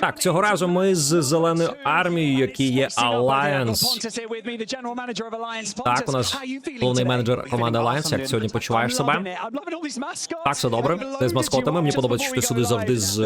Так, цього разу ми з зеленою армією, які є Alliance. Так, у нас головний менеджер команди Alliance. Як сьогодні почуваєш себе? Так, все добре. Ти з маскотами. Мені подобається, що ти сюди завжди з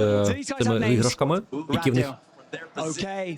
тими іграшками, які в них.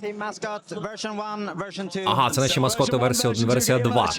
Team mascot version 1, version 2. Ага, це наші маскоти версія 1, версія 2.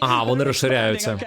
Ага, вони розширяються.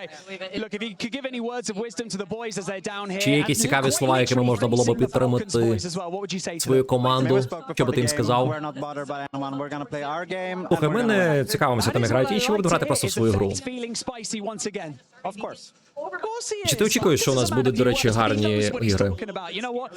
Чи є якісь цікаві слова, якими можна було би підтримати Свою команду, що би ти їм сказав? Слухай, ми не цікавимося там, грають інші, будемо грати просто в свою гру. Чи ти очікуєш, що у нас будуть, до речі, гарні ігри?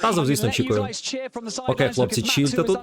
Разом, звісно, очікую. Окей, хлопці, чільте тут.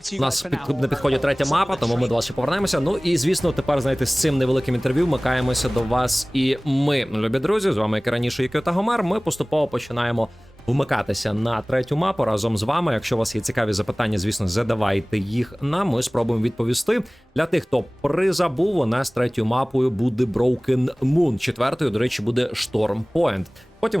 У нас під, не підході третя мапа, тому ми до вас ще повернемося. Ну і звісно, тепер знаєте, з цим невеликим інтерв'ю вмикаємося до вас. І ми, любі друзі, з вами як раніше Юкіо та Гомер. Ми поступово починаємо вмикатися на третю мапу разом з вами. Якщо у вас є цікаві запитання, звісно, задавайте їх нам. Ми спробуємо відповісти. Для тих, хто призабув, у нас третьою мапою буде Broken Moon. Четвертою, до речі, буде Storm Point. Потім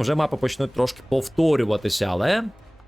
вже мапи почнуть трошки повторюватися, але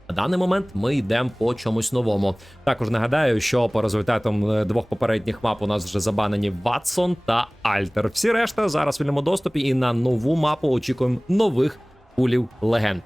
на даний момент ми йдемо по чомусь новому. Також нагадаю, що по результатам е, двох попередніх мап у нас вже забанені Ватсон та Альтер. Всі решта зараз в вільному доступі, і на нову мапу очікуємо нових пулів легенд.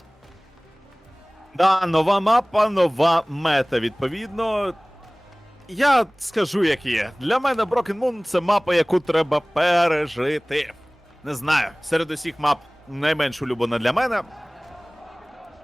Да, нова мапа, нова мета. Відповідно, я скажу, як є. Для мене Broken Moon це мапа, яку треба пережити. Не знаю, серед усіх мап найменш улюблена для мене.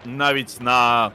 Навіть на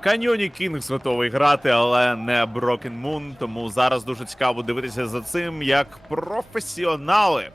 Каньйоні Кінгс готовий грати, але не Broken Moon. Тому зараз дуже цікаво дивитися за цим, як професіонали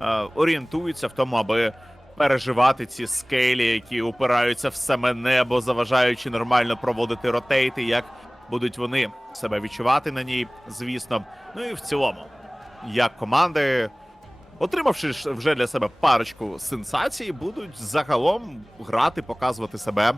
е, орієнтуються в тому, аби переживати ці скелі, які упираються в саме небо, заважаючи нормально проводити ротейти, як будуть вони себе відчувати на ній, звісно. Ну і в цілому, як команди, отримавши вже для себе парочку сенсацій, будуть загалом грати, показувати себе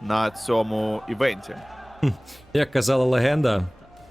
на цьому івенті. Як казала легенда,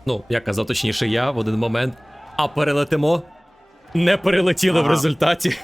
ну як казав точніше я в один момент, а перелетимо. Не перелетіли в результаті.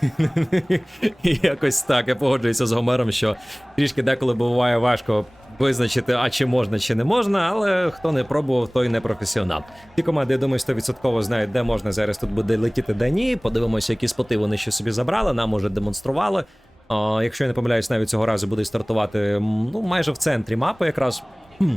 І якось так. Я погоджуюся з Гомером, що трішки деколи буває важко визначити, а чи можна, чи не можна, але хто не пробував, той не професіонал. Ті команди, я думаю, 100% знають, де можна зараз тут буде летіти, де ні. Подивимося, які споти вони ще собі забрали, нам уже демонстрували. А, якщо я не помиляюсь, навіть цього разу буде стартувати ну, майже в центрі мапи якраз. Хм.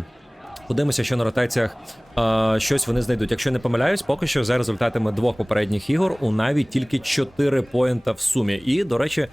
Подивимося, що на ротаціях е, щось вони знайдуть. Якщо не помиляюсь, поки що за результатами двох попередніх ігор у навіть тільки 4 поінта в сумі. І, до речі,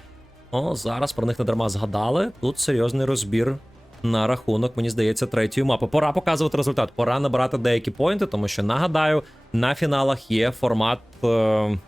о, зараз про них не дарма згадали. Тут серйозний розбір на рахунок, мені здається, третьої мапи. Пора показувати результат. Пора набирати деякі поінти, тому що нагадаю, на фіналах є формат. Е,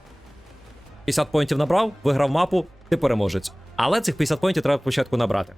50 поінтів набрав, виграв мапу, ти переможець. Але цих 50 поінтів треба спочатку набрати.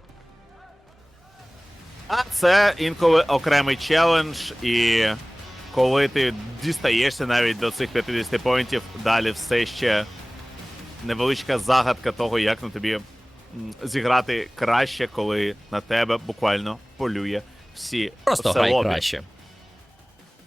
А це інколи окремий челендж, і коли ти дістаєшся навіть до цих 50 поінтів, далі все ще невеличка загадка того, як на тобі зіграти краще, коли на тебе буквально полює всі Просто все грай лобі. краще.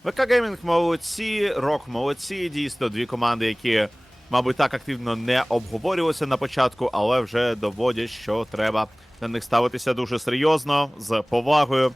ВК Геймінг молодці, Рок молодці. Дійсно, дві команди, які, мабуть, так активно не обговорювалися на початку, але вже доводять, що треба на них ставитися дуже серйозно, з повагою.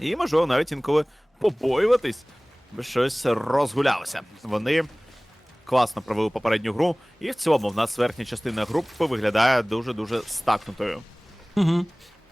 І, можливо, навіть інколи побоюватись, бо щось розгулялося. Вони класно провели попередню гру, і в цілому в нас верхня частина групи виглядає дуже-дуже стакнутою. Угу.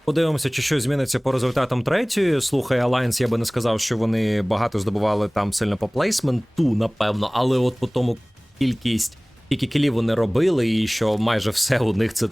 Подивимося, чи щось зміниться по результатам третьої. Слухай, Alliance, я би не сказав, що вони багато здобували там сильно по плейсменту, напевно, але от по тому кількість, скільки кілів вони робили, і що майже все у них це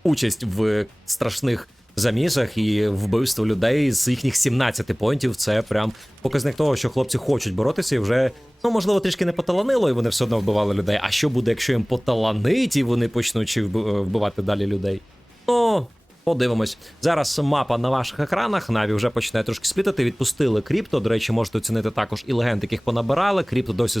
участь в страшних замісах і вбивство людей з їхніх 17 поінтів. Це прям показник того, що хлопці хочуть боротися і вже. Ну, можливо, трішки не поталанило, і вони все одно вбивали людей. А що буде, якщо їм поталанить, і вони почнуть вбивати далі людей? Ну, подивимось. Зараз мапа на ваших екранах. Наві вже починає трошки сплітати. Відпустили крипто. До речі, можете оцінити також і легенд, яких понабирали. Крипто досі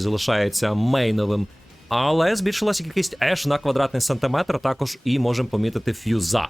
залишається мейновим. Але збільшилася кількість еш на квадратний сантиметр. Також і можемо помітити ф'юза.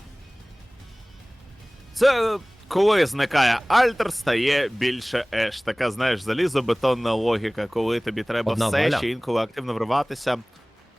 Це коли зникає альтер, стає більше еш. Така, знаєш, залізобетонна логіка, коли тобі треба Одна все ще інколи активно вриватися,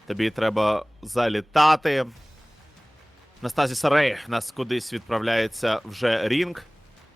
тобі треба залітати. Настазі Сарей нас кудись відправляється вже рінг.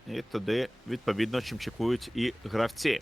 І туди, відповідно, чимчикують і гравці.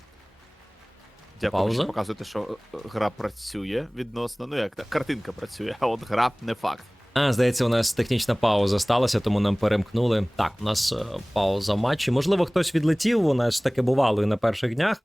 Дякую, Пауза. що показуєте, що е, гра працює відносно. Ну як так, картинка працює, а от гра не факт. А, здається, у нас технічна пауза сталася, тому нам перемкнули. Так, у нас е, пауза в матчі. Можливо, хтось відлетів, у нас таке бувало і на перших днях.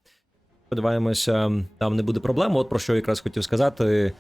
Сподіваємося, там не буде проблем. От про що я якраз хотів сказати.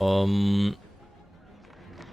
Ем,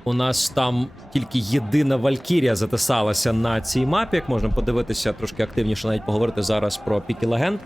у нас там тільки єдина Валькірія затисалася на цій мапі. Як можна подивитися, трошки активніше навіть поговорити зараз про Пікі Легенд.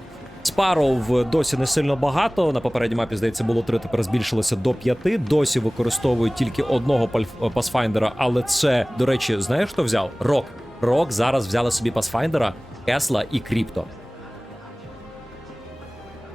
Спаров досі не сильно багато. На попередній мапі, здається, було три, тепер збільшилося до п'яти. Досі використовують тільки одного пасфайндера, але це, до речі, знаєш, хто взяв? Рок. Рок зараз взяли собі пасфайндера, Кесла і Кріпто.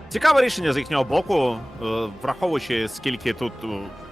Цікаве рішення з їхнього боку, е, враховуючи скільки тут е,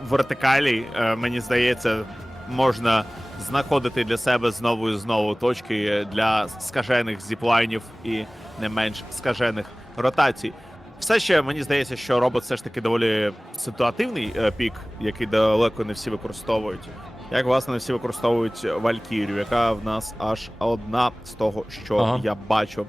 вертикалій, е, мені здається, можна знаходити для себе знову і знову точки для скажених зіплайнів і не менш скажених ротацій. Все ще мені здається, що робот все ж таки доволі ситуативний е, пік, який далеко не всі використовують. Як власне не всі використовують Валькірію, яка в нас аж одна з того, що Ага. я бачу.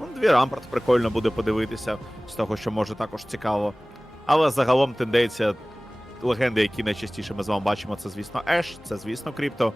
Ну, дві рампорт прикольно буде подивитися з того, що може також цікаво. Але загалом тенденція легенди, які найчастіше ми з вами бачимо, це, звісно, Еш, це, звісно, Кріпто,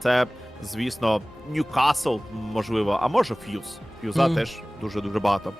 це, звісно, Ньюкасл, можливо, а може Ф'юз. Ф'юза Мгм. теж дуже-дуже багато.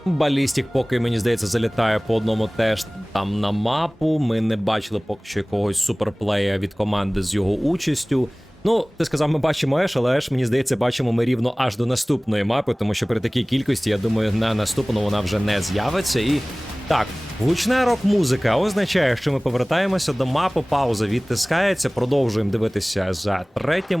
Балістік, поки мені здається, залітає по одному теж там на мапу. Ми не бачили поки що якогось суперплея від команди з його участю. Ну, ти сказав, ми бачимо Еш, але Еш, мені здається, бачимо ми рівно аж до наступної мапи, тому що при такій кількості, я думаю, на наступну вона вже не з'явиться. І так, гучна рок-музика означає, що ми повертаємося до мапи. Пауза відтискається. Продовжуємо дивитися за третім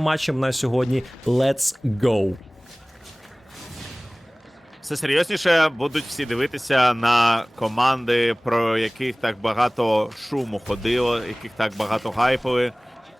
матчем на сьогодні. Let's go! Все серйозніше будуть всі дивитися на команди, про яких так багато шуму ходило, яких так багато гайпили.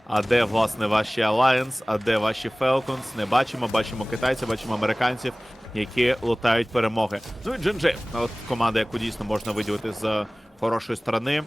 А де, власне, ваші Alliance, а де ваші Falcons? Не бачимо, бачимо китайців, бачимо американців, які лутають перемоги. Ну і GNG, от команда, яку дійсно можна виділити з хорошої сторони.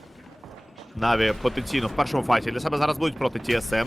Наві потенційно в першому файті для себе зараз будуть проти TSM.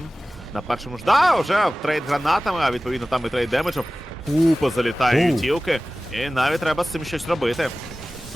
На першому ж да, вже трейд гранатами, а відповідно там і трейд демеджів. Купа залітає Оу. тілки, і навіть треба з цим щось робити.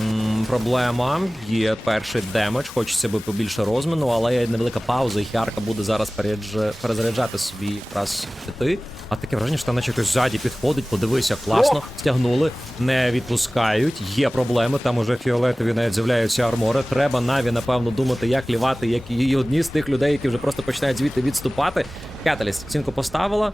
М, Проблема є перший демедж, хочеться би побільше розміну, але є невелика пауза, і Хіарка буде зараз переядж- перезаряджати свій якраз щити. А таке враження, що там наче хтось ззаді підходить, подивися, класно, стягнули, не відпускають. Є проблеми, там уже фіолетові навіть з'являються армори. Треба Наві, напевно, думати, як лівати, як і одні з тих людей, які вже просто починають звідти відступати. Каталіст цінку поставила.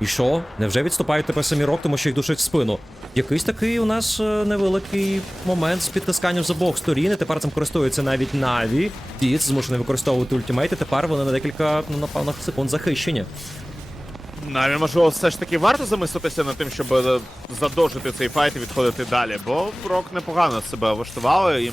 І що? Невже відступають тепер самі рок, тому що їх душить в спину? Якийсь такий у нас е, невеликий момент з підтисканням з обох сторін. І тепер цим користується навіть Наві. Діц змушений використовувати ультимейт, і тепер вони на декілька, ну напевно, секунд захищені. Навіть можливо, все ж таки варто замислитися над тим, щоб е, задовжити цей файт і відходити далі, бо Рок непогано себе влаштували. Їм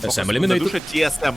дуже TSM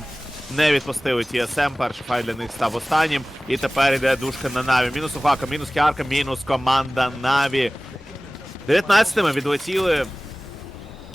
не відпустили TSM. Перший файт для них став останнім. І тепер іде душка на Наві. Мінус Уфака, мінус Кіарка, мінус команда Наві. 19-ми відлетіли.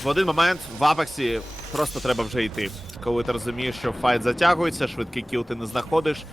В один момент в Апексі просто треба вже йти. Коли ти розумієш, що файт затягується, швидкий кіл ти не знаходиш.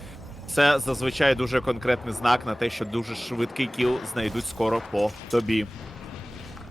Це зазвичай дуже конкретний знак на те, що дуже швидкий кіл знайдуть скоро по тобі.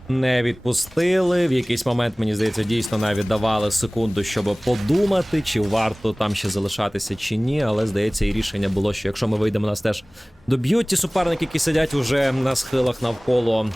Не відпустили. В якийсь момент, мені здається, дійсно навіть давали секунду, щоб подумати, чи варто там ще залишатися, чи ні. Але здається, і рішення було, що якщо ми вийдемо, нас теж доб'ють ті суперники, які сидять уже на схилах навколо.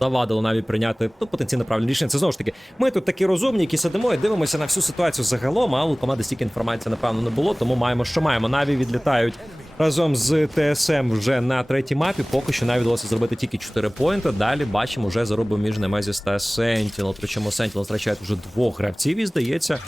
Завадило навіть прийняти ну, потенційно правильне рішення. Це знову ж таки. Ми тут такі розумні, які сидимо і дивимося на всю ситуацію загалом, а у команди стільки інформації, напевно, не було, тому маємо, що маємо. Наві відлітають разом з ТСМ вже на третій мапі. Поки що навіть вдалося зробити тільки 4 поінти. Далі бачимо, вже заробив між Немезіс та Сентінел. Причому Сентінел втрачає вже двох гравців і здається,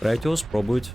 третього спробують.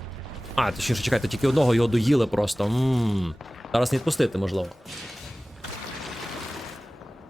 А, точніше, чекайте, тільки одного його доїли просто. Ммм. Зараз не відпустити, можливо.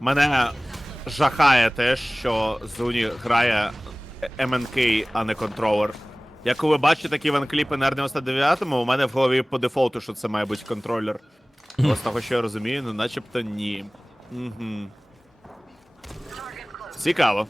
Мене жахає те, що Зуні грає МНК, а не контролер. Я коли бачу такі ванкліпи на R99, у мене в голові по дефолту, що це має бути контролер. З того, що я розумію, ну начебто ні. Угу. Цікаво.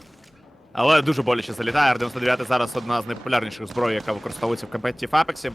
Але дуже боляче залітає. R99 зараз одна з найпопулярніших зброй, яка використовується в Competitive Apex.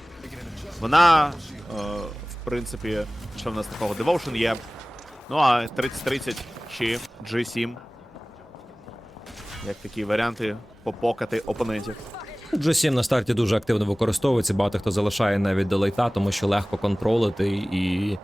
Вона, е, в принципі, що в нас такого Devotion є. Ну а 3030 чи G7 як такі варіанти попокати опонентів. G7 на старті дуже активно використовується, багато хто залишає навіть до лейта, тому що легко контролити і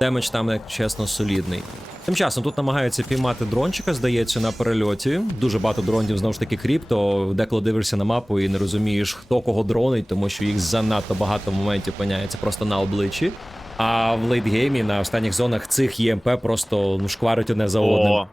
демедж там, як чесно, солідний. Тим часом тут намагаються піймати дрончика, здається, на перельоті. Дуже багато дронів знову ж таки кріп, то деколи дивишся на мапу і не розумієш, хто кого дронить, тому що їх занадто багато моментів опиняється просто на обличчі. А в лейтгеймі на останніх зонах цих ЄМП просто ну, шкварить одне за одним. О,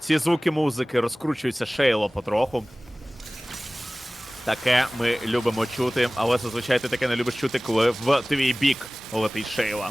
ці звуки музики розкручується шейло потроху. Таке ми любимо чути, але зазвичай ти таке не любиш чути, коли в твій бік летить шейла.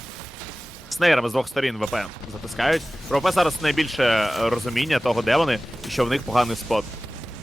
Снейрами з двох сторін ВП затискають. Про ВП зараз найбільше розуміння того, де вони, і що в них поганий спот.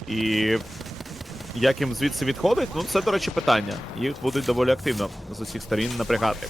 І як їм звідси відходить, ну це, до речі, питання. Їх будуть доволі активно з усіх сторін напрягати.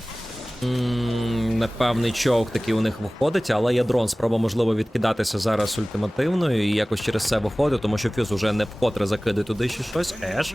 Непевний чок такий у них виходить, але є дрон. Спроба можливо відкидатися зараз ультимативною і якось через це виходить, тому що фюз уже не вкотре закиде туди ще щось. Еш.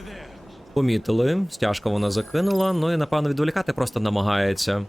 Помітили, стяжка вона закинула, ну і напевно відволікати просто намагається.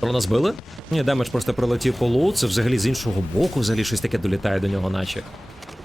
Дрона збили? Ні, демедж просто прилетів по лу, це взагалі з іншого боку, взагалі щось таке долітає до нього, наче.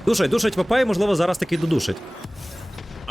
Душать, душать ВП і можливо зараз таки додушить.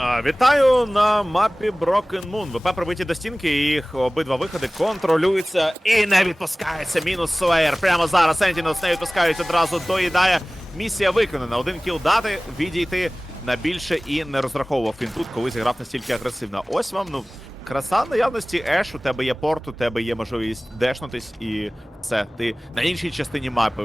Вітаю на мапі Broken Moon. ВП пробиті до стінки, їх обидва виходи контролюються і не відпускається. Мінус Слеєр. Прямо зараз Сентінелс не відпускають одразу доїдає. Місія виконана. Один кіл дати, відійти на більше і не розраховував він тут, коли зіграв настільки агресивно. Ось вам, ну, краса наявності Еш, у тебе є порт, у тебе є можливість дешнутись, і все. Ти на іншій частині мапи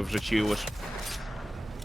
вже чилиш.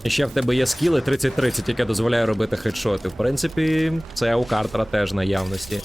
І ще в тебе є скіли 30-30, яке дозволяє робити хедшоти. В принципі, це у Картера теж наявності.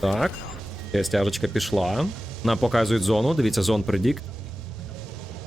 Так. Стяжечка пішла. Нам показують зону. Дивіться, зон предікт.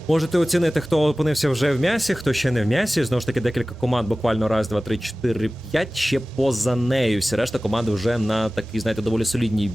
Можете оцінити, хто опинився вже в м'ясі, хто ще не в м'ясі. Знову ж таки, декілька команд, буквально раз, два, три, чотири, п'ять. Ще поза нею. Всі решта команди вже на такій, знаєте, доволі солідній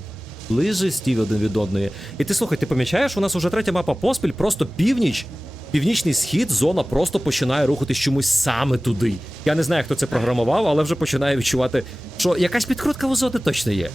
ближості один від одної. І ти слухай, ти помічаєш, у нас уже третя мапа поспіль, просто північ. Північний схід, зона просто починає рухатись чомусь саме туди. Я не знаю, хто це програмував, але вже починає відчувати, що якась підкрутка в зони точно є.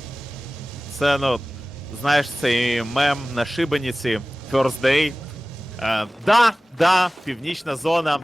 Це, ну, знаєш, цей мем на шибеніці First Day. Е, да, да, північна зона.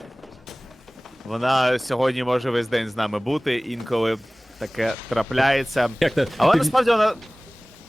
Вона сьогодні може весь день з нами бути, інколи таке трапляється. Як то Але пів- насправді вона.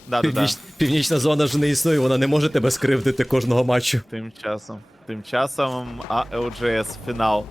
Да, да, да. північна зона ж не існує, вона не може тебе скривдити кожного матчу. Тим часом. Тим часом ALGS фінал.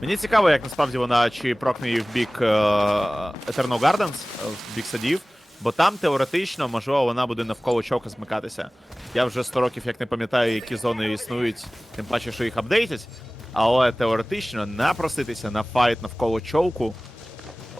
Мені цікаво, як насправді вона чи прокне її в бік е, Eternal Gardens, е, в бік садів, бо там теоретично, можливо, вона буде навколо чока змикатися. Я вже 100 років як не пам'ятаю, які зони існують, тим паче, що їх апдейтять. Але теоретично напроситися на файт навколо чоку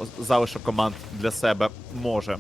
о- залишок команд для себе може.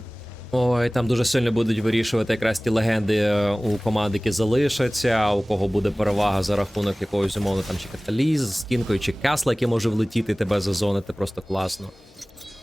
Ой, там дуже сильно будуть вирішувати якраз ті легенди е, у команд, які залишаться, у кого буде перевага за рахунок якогось умовно там чи каталіз з кінкою, чи касла, який може влетіти тебе зазонити просто класно.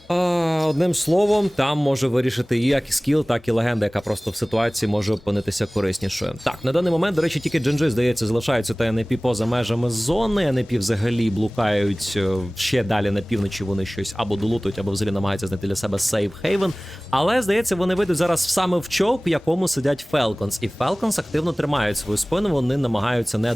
Одним словом, там може вирішити і як скіл, так і легенда, яка просто в ситуації може опинитися кориснішою. Так, на даний момент, до речі, тільки Джинджи, здається, залишаються та НП поза межами зони. НП взагалі блукають е, ще далі на півночі. Вони щось або долутують, або взагалі намагаються знайти для себе сейф хейвен. Але здається, вони вийдуть зараз саме в чоп, в якому сидять Falcons. І Falcons активно тримають свою спину. Вони намагаються не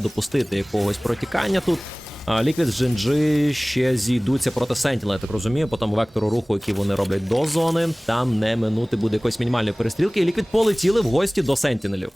допустити якогось протікання тут. Liquid з GNG ще зійдуться проти Сентіла, я так розумію, по тому вектору руху, який вони роблять до зони. Там не минути буде якоїсь мінімальної перестрілки, і Ліквід полетіли в гості до Сентінелів.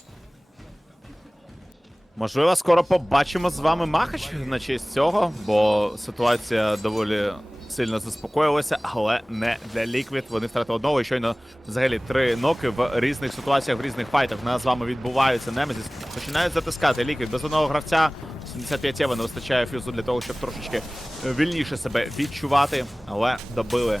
Можливо, скоро побачимо з вами Махач на честь цього, бо ситуація доволі сильно заспокоїлася, але не для Liquid. Вони втратили одного і щойно взагалі три ноки в різних ситуаціях, в різних файтах. У нас з вами відбуваються Немезіс. Починають затискати Liquid без одного гравця. 75 єва не вистачає фюзу для того, щоб трошечки вільніше себе відчувати, але добили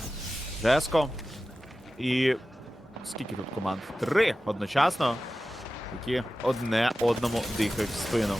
Жеско. І скільки тут команд? Три одночасно які одне одному дихають в спину.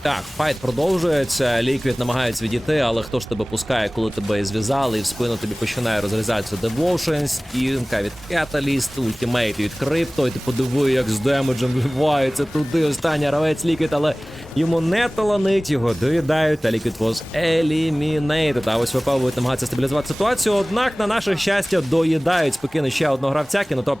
Так, файт продовжується. Ліквід намагається відійти, але хто ж тебе пускає, коли тебе зв'язали, і в спину тобі починає розрізатися Devotion, стінка від Catalyst, ультимейт від Crypto, і ти подиви, як з демеджем вливається туди останній гравець Ліквід, але йому не таланить, його доїдають, та Ліквід was eliminated. А ось ВП будуть намагатися стабілізувати ситуацію, однак на наше щастя доїдають спокійно ще одного гравця, кінотроп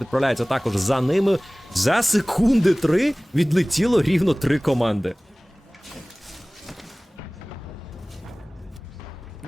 відправляється також за ними. За секунди три відлетіло рівно три команди.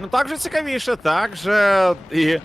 Ну так же цікавіше, так же і е,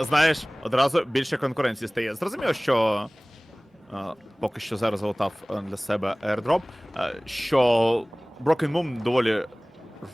знаєш, одразу більше конкуренції стає. Зрозуміло, що е, поки що зараз залутав е, для себе airdrop, що Broken Moon доволі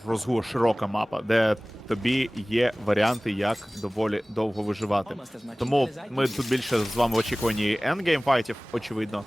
розгу широка мапа, де тобі є варіанти, як доволі довго виживати. Тому ми тут більше з вами в очікуванні ендгейм файтів, очевидно.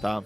Та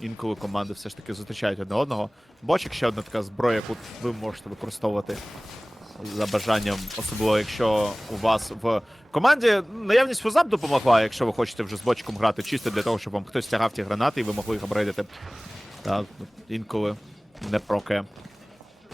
інколи команди все ж таки зустрічають одне одного. Бочик ще одна така зброя, яку ви можете використовувати за бажанням, особливо якщо у вас в команді наявність фузап допомогла, якщо ви хочете вже з бочком грати, чисто для того, щоб вам хтось тягав ті гранати і ви могли їх апгрейдити. Так, інколи не проке.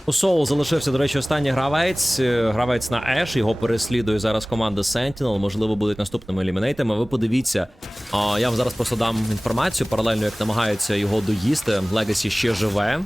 У Соул залишився, до речі, останній гравець. е, Гравець на Еш. Його переслідує зараз команда Sentinel. Можливо, будуть наступними елімінейтами. Ви подивіться. Я вам зараз просто дам інформацію, паралельно як намагаються його доїсти. Легасі ще живе.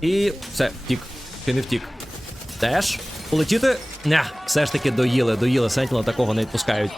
І все, втік. Чи не втік. Теж полетіти? Ня, все ж таки доїли, доїли. Sentinel такого не відпускають.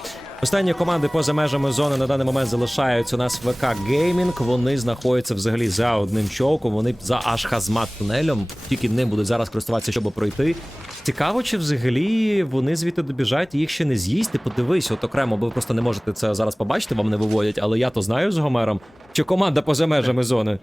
Останні команди поза межами зони на даний момент залишаються у нас ВК Gaming. Вони знаходяться взагалі за одним човком. Вони за аж хазмат тунелем. Тільки ним будуть зараз користуватися, щоб пройти. Цікаво, чи взагалі вони звідти добіжать і їх ще не з'їсть. Ти подивись, от окремо, бо ви просто не можете це зараз побачити, вам не виводять, але я то знаю з Гомером. Чи команда поза межами зони?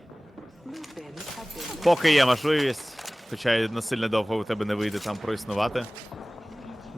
Поки є можливість, хоча насильно довго у тебе не вийде там проіснувати.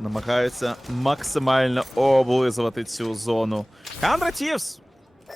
Намагаються максимально облизувати цю зону. Кандра Тівс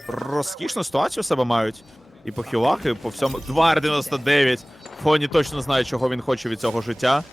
розкішну ситуацію в себе мають. І по хілах, і по всьому. 2R99. Фоні точно знає, чого він хоче від цього життя.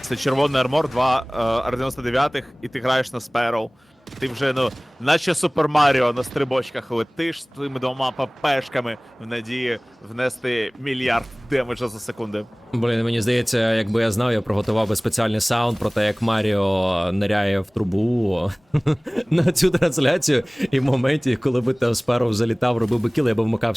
Це червоний армор, 2 е, R99, і ти граєш на Сперл. Ти вже, ну, наче Супер Маріо на стрибочках летиш з твоїми двома ППшками в надії внести мільярд демеджа за секунди. Блін, мені здається, якби я знав, я приготував би спеціальний саунд про те, як Маріо ниряє в трубу на цю трансляцію. І в моменті, коли би там сперу залітав, робив би кіл, я би вмикав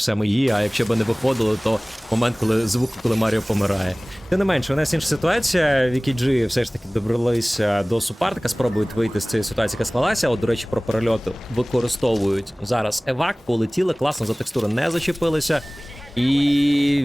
саме її. А якщо б не виходило, то момент, коли звук, коли Маріо помирає. Тим не менше, у нас інша ситуація. Вікіджі все ж таки добралися до супартика, спробують вийти з цієї ситуації, яка склалася. От, до речі, про перельот використовують зараз евак, полетіли, класно за текстури не зачепилися. І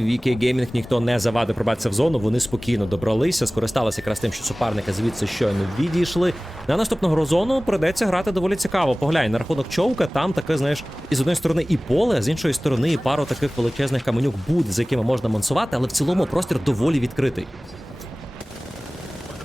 VK Gaming ніхто не завадив пробратися в зону. Вони спокійно добралися, скористалися якраз тим, що суперника звідси щойно відійшли. На наступного зону придеться грати доволі цікаво. Поглянь, на рахунок човка, там таке, знаєш, і з одної сторони і поле, а з іншої сторони і пару таких величезних каменюк буд, з якими можна мансувати, але в цілому простір доволі відкритий.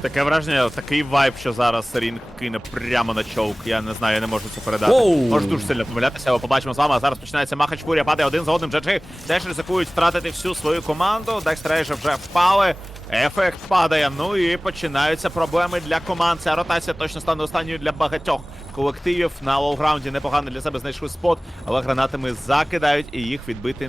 Таке враження, такий вайб, що зараз Рінг кине прямо на човк. Я не знаю, я не можу це передати. Воу! Можу дуже сильно помилятися, але побачимо з вами. А зараз починається махач фурія, падає один за одним. GG теж ризикують втратити всю свою команду. Декстрейжа вже впали. Ефект падає. Ну і починаються проблеми для команд. Ця ротація точно стане останньою для багатьох колективів. На лоуграунді непогано для себе знайшли спот, але гранатами закидають і їх відбити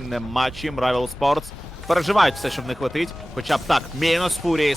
нема чим. Rival Sports переживають все, що в них летить. Хоча б так, мінус Фурії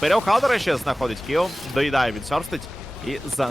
Берел Халдера ще знаходить кіл, доїдає, відсерстить і за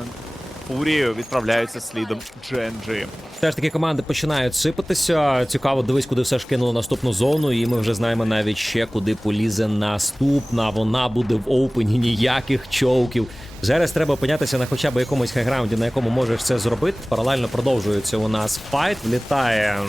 Фурією відправляються слідом GNG. Теж такі команди починають сипатися. Цікаво, дивись, куди все ж кинуло наступну зону, і ми вже знаємо навіть ще, куди полізе наступна. Вона буде в оупені ніяких човків. Зараз треба опинятися на хоча б якомусь хайграунді, на якому можеш це зробити. Паралельно продовжується у нас файт. Влітає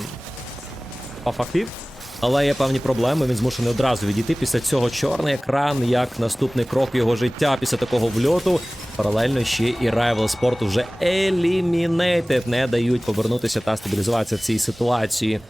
Пафахів. Але є певні проблеми. Він змушений одразу відійти. Після цього чорний екран, як наступний крок його життя після такого вльоту. Паралельно ще і Rival спорту вже елімінейтед не дають повернутися та стабілізуватися в цій ситуації.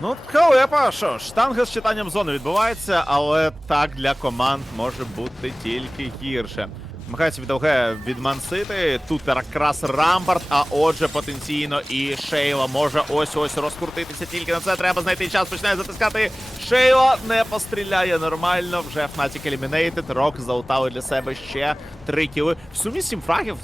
Ну, халепа, що ж, штанга з читанням зони відбувається, але так для команд може бути тільки гірше. Намагається від ЛГ відмансити. Тут якраз Рамбард, а отже, потенційно і Шейла може ось-ось розкрутитися. Тільки на це треба знайти час. Починає затискати. Шейла не постріляє нормально. Вже Fnatic Eliminated. Рок заутали для себе ще три кіли. В сумі сім фрагів.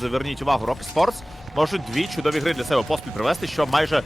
Зверніть увагу, Rock Sports можуть дві чудові гри для себе поспіль привести, що майже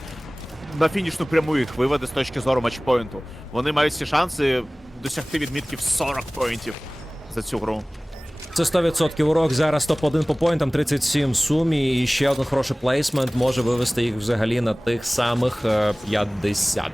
на фінішну пряму їх виведе з точки зору матчпоінту. Вони мають всі шанси досягти відмітків 40 поінтів за цю гру. Це 100% урок. Зараз топ-1 по поінтам, 37 в сумі. І ще один хороший плейсмент може вивести їх взагалі на тих самих е, 50.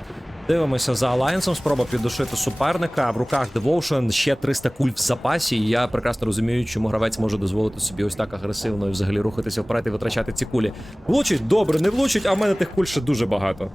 Дивимося за Алайнсом, спроба піддушити суперника. В руках Devotion, ще 300 куль в запасі. І я прекрасно розумію, чому гравець може дозволити собі ось так агресивно і взагалі рухатися вперед і витрачати ці кулі. Влучить, добре, не влучить, а в мене тих куль ще дуже багато.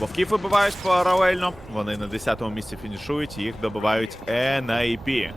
Вовків вибивають паралельно. Вони на 10-му місці фінішують, їх добивають NIP.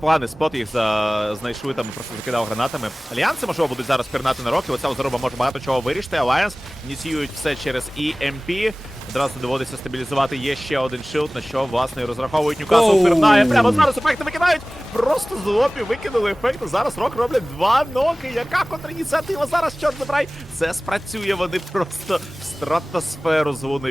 Поганий спот, їх за... знайшли там просто закидав гранатами. Альянси, можливо, будуть зараз пірнати на роки. Оця заруба може багато чого вирішити. Alliance ініціюють все через EMP. Одразу доводиться стабілізувати. Є ще один шилд, на що власне і розраховують Ньюкасл пірнає. Прямо зараз ефекти викидають. Просто з лопі викинули ефекти. Зараз рок роблять два ноки. Яка контриніціатива зараз, чорт забирай. Це спрацює. Вони просто в стратосферу з луни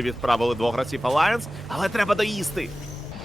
відправили двох гравців Alliance, але треба доїсти.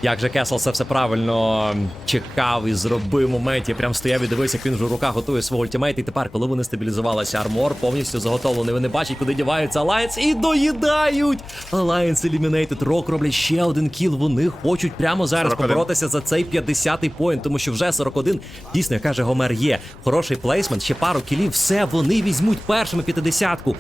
Як же Кесл це все правильно чекав і зробив момент. Я прям стояв і дивився, як він вже в руках готує свого ультимейт. І тепер, коли вони стабілізувалися, армор повністю заготовлений. Вони бачать, куди діваються Alliance і доїдають. Alliance Eliminated Rock роблять ще один кіл. Вони хочуть прямо зараз 41. поборотися за цей 50-й поінт, тому що вже 41. Дійсно, як каже Гомер, є хороший плейсмент, ще пару кілів. Все вони візьмуть першими 50-ку.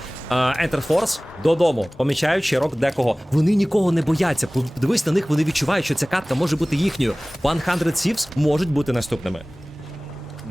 А, Enter Force додому. Помічають ще рок декого. Вони нікого не бояться. Подивись на них, вони відчувають, що ця катка може бути їхньою. 100 Thieves можуть бути наступними.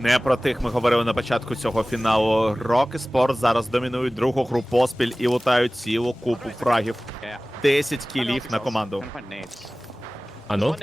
Не про тих ми говорили на початку цього фіналу. Рок і спорт зараз домінують другу гру поспіль і лутають цілу купу фрагів. 10 кілів на команду. Ану,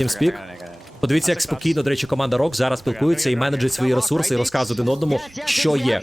TeamSpeak? Подивіться, як спокійно, до речі, команда Рок зараз спілкується і менеджить свої ресурси і розказує один одному, що є.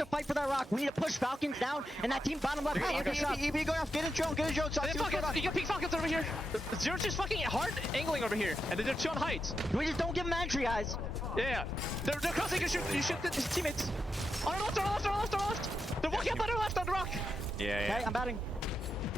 Yeah, yeah. Okay, I'm batting.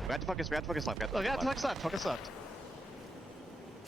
We have to focus, we have to focus left. We have to Oh, focus left, focus left.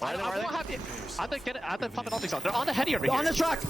I, Where are they, I where are won't they? have to. I have to get it. I have to pop an ulti cell. They're on the heady over On here. the truck.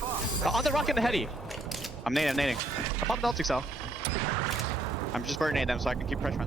They're on the rock and the heady. I'm nading, I'm nading. I popped an ulti cell. I'm just burning them so I can keep pressure on.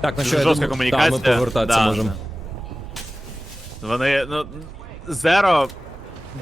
Так, на Дуже що я жорстка думаю, комунікація. Та, ми повертатися Да. можемо. Вони, ну, Зеро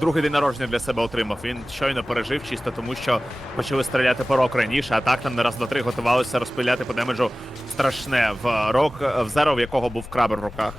другий день народження для себе отримав. Він щойно пережив, чисто тому що почали стріляти по рок раніше, а так там не раз до три готувалися розпиляти по демеджу страшне в рок в Зеро, в якого був крабер в руках.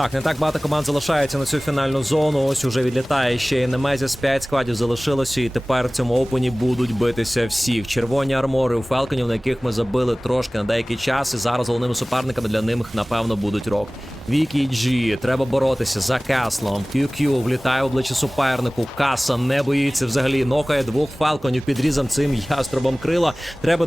Так, не так багато команд залишається на цю фінальну зону. Ось уже відлітає ще і Немезіс. 5 складів залишилося, і тепер в цьому опені будуть битися всіх. Червоні армори у Фелконів, на яких ми забили трошки на деякий час. І зараз головними суперниками для них, напевно, будуть Рок. Вікі Джі, треба боротися за Каслом. QQ влітає в обличчя супернику. Каса не боїться взагалі. Нокає двох Фалконів підрізом цим яструбом крила. Треба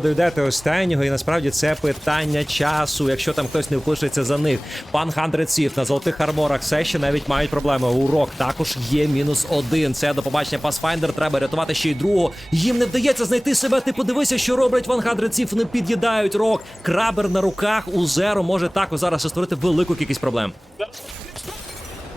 доїдати останнього, і насправді це питання часу. Якщо там хтось не впишеться за них. Пан Хандреців на золотих арморах все ще навіть мають проблеми. Урок також є мінус один. Це до побачення Pathfinder. Треба рятувати ще й другого. Їм не вдається знайти себе. Ти подивися, що роблять Ван Хандреців. Вони під'їдають рок. Крабер на руках у Зеро може також зараз створити велику кількість проблем.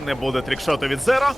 Не буде трікшоту від Зеро.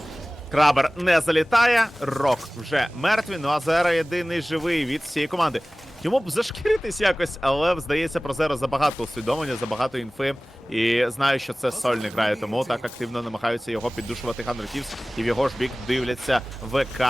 Крабер не залітає, Рок вже мертвий, ну а Зеро єдиний живий від всієї команди. Йому б зашкіритись якось, але здається про Зеро забагато усвідомлення, забагато інфи. І знаю, що це сольник грає, тому так активно намагаються його піддушувати Хандриківс, і в його ж бік дивляться ВК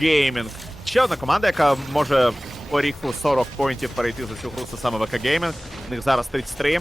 Геймінг. Ще одна команда, яка може по ріху 40 поінтів перейти за цю гру, це саме ВК Геймінг. У них зараз 33.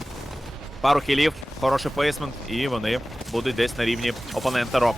Пару хілів, хороший плейсмент, і вони будуть десь на рівні опонента Рок.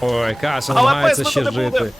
Ой, Каса намагається ще не буде.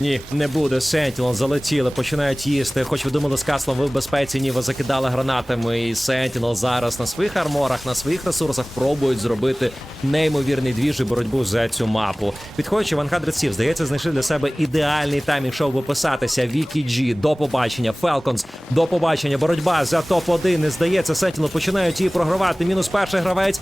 Ні, не буде. Сентінел залетіли, починають їсти. Хоч ви думали, з Каслом ви в безпеці, ні, ви закидали гранатами. І Сентінел зараз на своїх арморах, на своїх ресурсах пробують зробити неймовірний двіж і боротьбу за цю мапу. Підходячи Сів, здається, знайшли для себе ідеальний таймінг, щоб виписатися. Вікі Джі, до побачення. Фелконс, до побачення. Боротьба за топ-1. Не здається, Сентінел починають її програвати. Мінус перший гравець,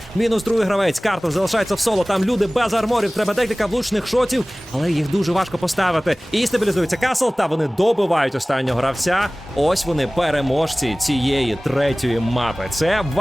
мінус другий гравець. Карта залишається в соло. Там люди без арморів. Треба декілька влучних шотів, але їх дуже важко поставити. І стабілізується Касл, та вони добивають останнього гравця. Ось вони переможці цієї третьої мапи. Це 100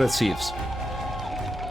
Thieves.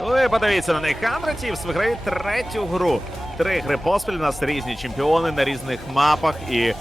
Ви подивіться на них. Хандратівс виграє третю гру. Три гри поспіль. У нас різні чемпіони на різних мапах і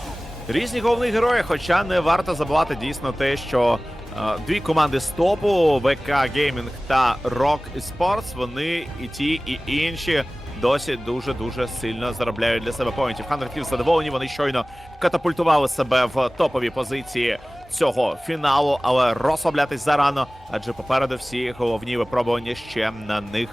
різні головні герої. Хоча не варто забувати дійсно те, що е, дві команди з топу ВК Gaming та Rock Esports, вони і ті, і інші. Досі дуже дуже сильно заробляють для себе поінтів. Хандратів задоволені. Вони щойно катапультували себе в топові позиції цього фіналу, але розслаблятись зарано, адже попереду всі головні випробування ще на них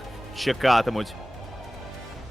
чекатимуть.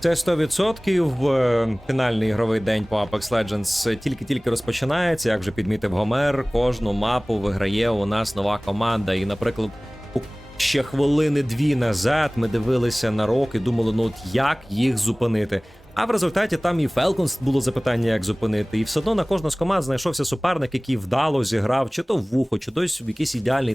Це 100% е, фінальний ігровий день по Apex Legends тільки-тільки розпочинається. Як вже підмітив Гомер, кожну мапу виграє у нас нова команда. І, наприклад, у- ще хвилини дві назад ми дивилися на рок і думали, ну от як їх зупинити. А в результаті там і Фелконс було запитання, як зупинити, і все одно на кожну з команд знайшовся суперник, який вдало зіграв, чи то в вухо, чи дось в якийсь ідеальний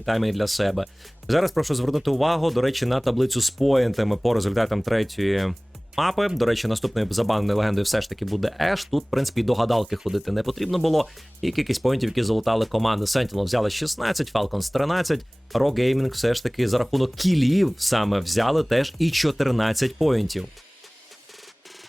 таймінг для себе. Зараз прошу звернути увагу, до речі, на таблицю з поєнтами по результатам третьої мапи. До речі, наступною забавною легендою все ж таки буде Еш. Тут, в принципі, до гадалки ходити не потрібно було. І кількість поінтів, які залутали команди Sentinel взяли 16, Falcons 13. Raw Gaming все ж таки за рахунок кілів саме взяли теж і 14 поінтів.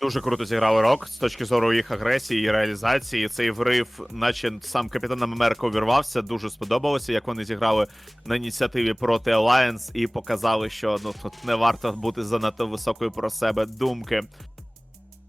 Дуже круто зіграли рок з точки зору їх агресії і реалізації. Цей врив, наче сам капітан Америка увірвався. Дуже сподобалося, як вони зіграли на ініціативі проти Alliance і показали, що ну тут не варто бути занадто високою про себе думки.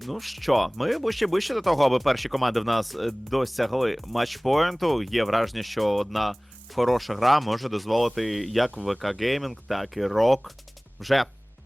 Ну що, ми ближче ближче до того, аби перші команди в нас е, досягли матчпоінту. Є враження, що одна хороша гра може дозволити як ВК Gaming, так і Рок вже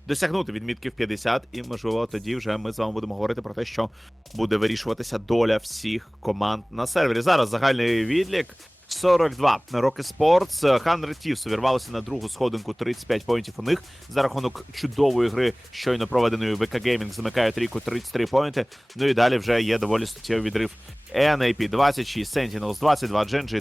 досягнути відмітків 50, і можливо тоді вже ми з вами будемо говорити про те, що буде вирішуватися доля всіх команд на сервері. Зараз загальний відлік. 42 на Rocket Sports. Ханри Тівс увірвалися на другу сходинку 35 поінтів у них за рахунок чудової гри, щойно проведеної ВК Gaming, замикають ріку 33 поінти. Ну і далі вже є доволі суттєвий відрив. NAP 26, Sentinels 22, Genji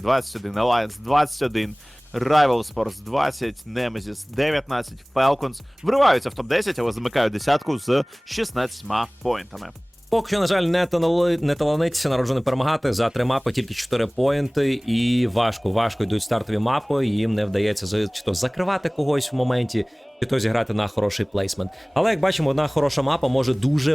21, Alliance 21, Rival Sports 20, Nemesis 19, Falcons вриваються в топ-10, але замикають десятку з 16 поінтами. Поки що, на жаль, не талани- не таланиться народжений перемагати за три мапи, тільки 4 поінти, і важко, важко йдуть стартові мапи. Їм не вдається чи то закривати когось в моменті, чи то зіграти на хороший плейсмент. Але як бачимо, одна хороша мапа може дуже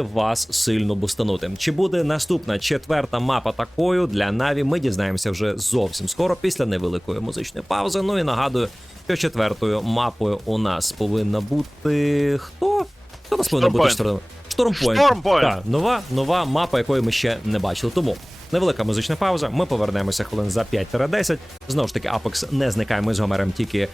вас сильно бустанути. Чи буде наступна четверта мапа такою для Наві? Ми дізнаємося вже зовсім скоро після невеликої музичної паузи. Ну і нагадую, що четвертою мапою у нас повинна бути хто? У нас повинна бути Stormpoint. Штормпойнт. Штормпойнт. Так, нова, нова мапа, якої ми ще не бачили. Тому невелика музична пауза. Ми повернемося хвилин за 5-10. Знову ж таки, Apex не зникає. Ми з Гомером тільки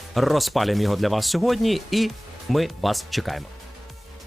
розпалюємо його для вас сьогодні, і ми вас чекаємо.